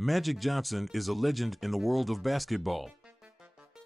Magic Johnson is a legend in the world of basketball.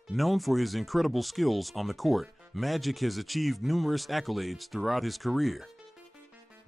Known for his incredible skills on the court, Magic has achieved numerous accolades throughout his career.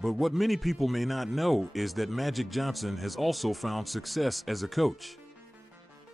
But what many people may not know is that Magic Johnson has also found success as a coach.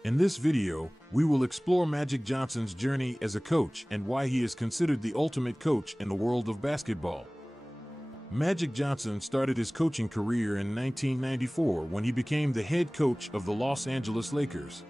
In this video, we will explore Magic Johnson's journey as a coach and why he is considered the ultimate coach in the world of basketball. Magic Johnson started his coaching career in 1994 when he became the head coach of the Los Angeles Lakers.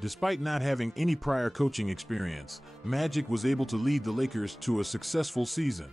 Despite not having any prior coaching experience, Magic was able to lead the Lakers to a successful season.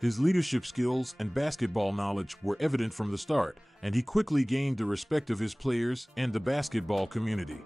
His leadership skills and basketball knowledge were evident from the start, and he quickly gained the respect of his players and the basketball community.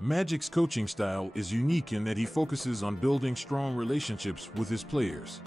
Magic's coaching style is unique in that he focuses on building strong relationships with his players.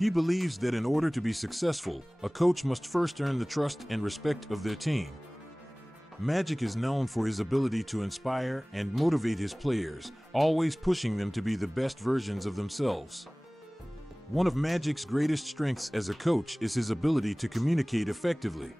He believes that in order to be successful, a coach must first earn the trust and respect of their team. Magic is known for his ability to inspire and motivate his players, always pushing them to be the best versions of themselves. One of Magic's greatest strengths as a coach is his ability to communicate effectively.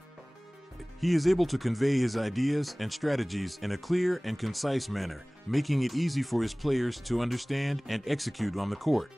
He is able to convey his ideas and strategies in a clear and concise manner, making it easy for his players to understand and execute on the court.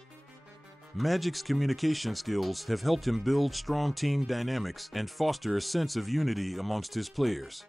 Magic's communication skills have helped him build strong team dynamics and foster a sense of unity amongst his players.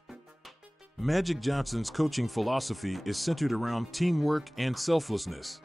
Magic Johnson's coaching philosophy is centered around teamwork and selflessness.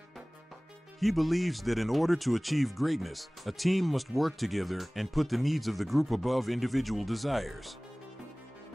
He believes that in order to achieve greatness, a team must work together and put the needs of the group above individual desires.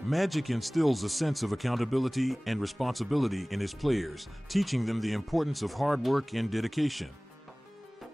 Magic instills a sense of accountability and responsibility in his players, teaching them the importance of hard work and dedication.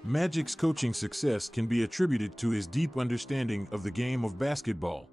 Magic's coaching success can be attributed to his deep understanding of the game of basketball.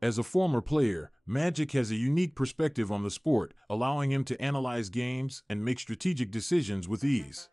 As a former player, Magic has a unique perspective on the sport, allowing him to analyze games and make strategic decisions with ease.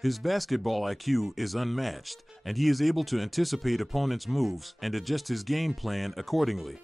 His basketball IQ is unmatched, and he is able to anticipate opponents' moves and adjust his game plan accordingly.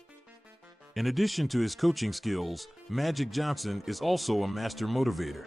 In addition to his coaching skills, Magic Johnson is also a master motivator.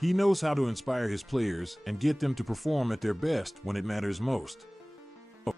He knows how to inspire his players and get them to perform at their best when it matters most.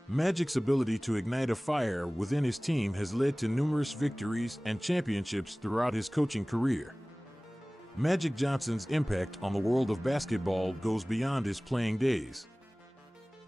Magic's ability to ignite a fire within his team has led to numerous victories and championships throughout his coaching career. Magic Johnson's impact on the world of basketball goes beyond his playing days.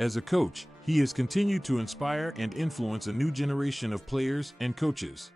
As a coach, he has continued to inspire and influence a new generation of players and coaches.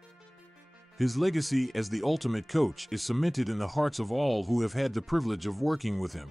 His legacy as the ultimate coach is cemented in the hearts of all who have had the privilege of working with him.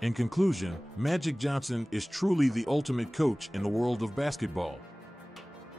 In conclusion, Magic Johnson is truly the ultimate coach in the world of basketball.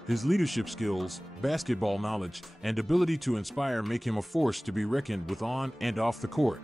His leadership skills, basketball knowledge, and ability to inspire make him a force to be reckoned with on and off the court.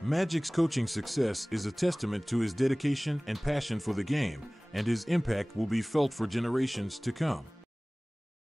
Magic's coaching success is a testament to his dedication and passion for the game, and his impact will be felt for generations to come.